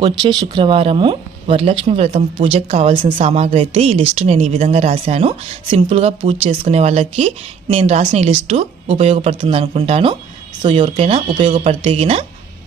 వచ్చే శుక్రవారము వరలక్ష్మి వ్రతం పూజకు కావాల్సిన సామాగ్రి అయితే ఈ లిస్టు నేను ఈ విధంగా రాశాను. సింపుల్గా పూజ చేసుకునే వాళ్ళకి నేను రాసిన ఈ లిస్టు ఉపయోగపడుతుంది అనుకుంటాను. సో ఎవరికైనా ఉపయోగపడితే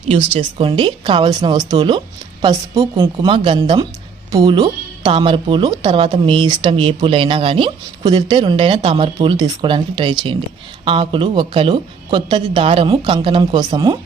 యూస్ చేసుకోండి. కావలసిన వస్తువులు పసుపు కుంకుమ గంధం పూలు తామర పూలు తర్వాత మీ ఇష్టం ఏ పూలైనా కానీ కుదిరితే రెండైనా తామర పూలు తీసుకోవడానికి ట్రై చేయండి. ఆకులు ఒక్కలు కొత్తది దారము కంకణం కోసము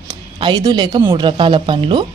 ఐదు లేక మూడు రకాల పండ్లు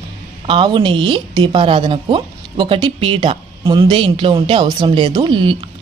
ఆవు నెయ్యి దీపారాధనకు ఒకటి పీట. ముందే ఇంట్లో ఉంటే అవసరం లేదు.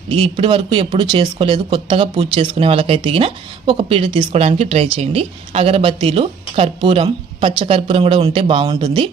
ఇప్పటి వరకు ఎప్పుడు చేసుకోలేదు. కొత్తగా పూజ చేసుకునే వాళ్ళకైతే గిన ఒక పీట తీసుకోవడానికి ట్రై చేయండి. అగరబత్తీలు కర్పూరం పచ్చ కర్పూరం కూడా ఉంటే బాగుంటుంది.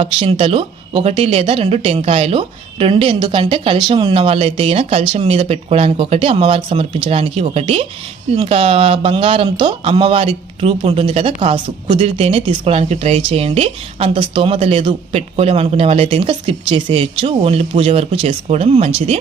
అక్షింతలు ఒకటి లేదా రెండు టెంకాయలు. రెండు ఎందుకంటే కలుషం ఉన్న వాళ్ళైతే అయినా కలుషం మీద పెట్టుకోవడానికి ఒకటి అమ్మవారికి సమర్పించడానికి ఒకటి. ఇంకా బంగారంతో అమ్మవారి రూప్ ఉంటుంది కదా కాసు. కుదిరితేనే తీసుకోవడానికి ట్రై చేయండి. అంత స్తోమత లేదు పెట్టుకోలేము అనుకునే వాళ్ళైతే ఇంకా స్కిప్ చేసేయచ్చు. ఓన్లీ పూజ వరకు చేసుకోవడం మంచిది.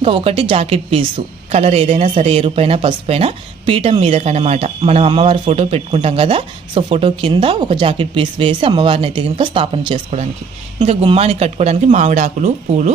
ఇంకా ఒకటి జాకెట్ పీసు. కలర్ ఏదైనా సరే ఎరుపైన పసుపైన పీఠం మీదకనమాట మనం అమ్మవారి ఫోటో పెట్టుకుంటాం కదా సో ఫోటో కింద ఒక జాకెట్ పీస్ వేసి అమ్మవారిని అయితే కనుక స్థాపన చేసుకోవడానికి. ఇంకా గుమ్మాన్ని కట్టుకోవడానికి మామిడాకులు పూలు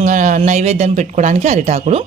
ఇంకా నైవేద్యం పెట్టుకోవడానికి అరిటాకులు.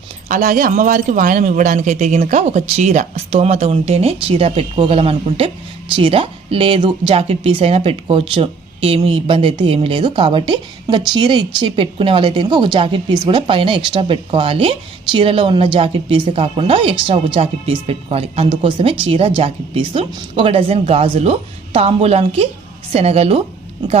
అలాగే అమ్మవారికి వాయనం ఇవ్వడానికి అయితే కనుక ఒక చీర స్తోమత ఉంటేనే చీర పెట్టుకోగలం అనుకుంటే చీర లేదు జాకెట్ పీస్ అయినా పెట్టుకోవచ్చు. ఏమీ ఇబ్బంది అయితే ఏమీ లేదు. కాబట్టి ఇంకా చీర ఇచ్చి పెట్టుకునే వాళ్ళైతే ఇంకా ఒక జాకెట్ పీస్ కూడా పైన ఎక్స్ట్రా పెట్టుకోవాలి. చీరలో ఉన్న జాకెట్ పీసే కాకుండా ఎక్స్ట్రా ఒక జాకెట్ పీస్ పెట్టుకోవాలి. అందుకోసమే చీర జాకెట్ పీసు ఒక డజన్ గాజులు తాంబూలానికి శనగలు ఇంకా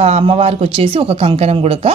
అమ్మవారికి వచ్చేసి ఒక కంకణం గుడక.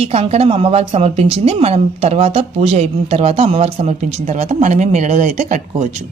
ఈ కంకణం అమ్మవారికి సమర్పించింది మనం తర్వాత పూజ అయిన తర్వాత అమ్మవారికి సమర్పించిన తర్వాత మనమే మెడలో అయితే కట్టుకోవచ్చు.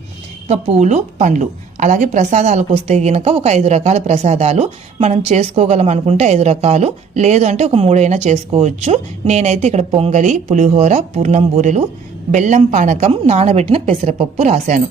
ఇంకా పూలు పండ్లు. అలాగే ప్రసాదాలకు వస్తే గినక ఒక ఐదు రకాల ప్రసాదాలు మనం చేసుకోగలం అనుకుంటే ఐదు రకాలు. లేదు అంటే ఒక మూడైనా చేసుకోవచ్చు. నేనైతే ఇక్కడ పొంగలి పులిహోర పూర్ణం బూరెలు బెల్లం పానకం నానబెట్టిన పెసరపప్పు రాశాను.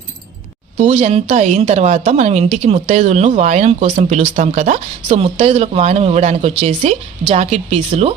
పూజ అంతా అయిన తర్వాత మనం ఇంటికి ముత్తైదులను వాయనం కోసం పిలుస్తాం కదా. సో ముత్తైదులకు వాయనం ఇవ్వడానికి వచ్చేసి జాకెట్ పీసులు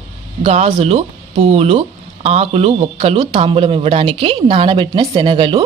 గాజులు పూలు ఆకులు ఒక్కలు తాంబూలం ఇవ్వడానికి నానబెట్టిన శనగలు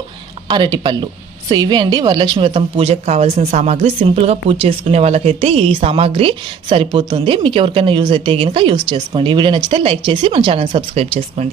అరటిపళ్ళు. సో ఇవే అండి వరలక్ష్మి వ్రతం పూజకు కావాల్సిన సామాగ్రి. సింపుల్గా పూజ చేసుకునే వాళ్ళకైతే ఈ సామాగ్రి సరిపోతుంది. మీకు ఎవరికైనా యూజ్ అయితే కనుక యూజ్ చేసుకోండి. ఈ వీడియో నచ్చితే లైక్ చేసి మన ఛానల్ సబ్స్క్రైబ్ చేసుకోండి.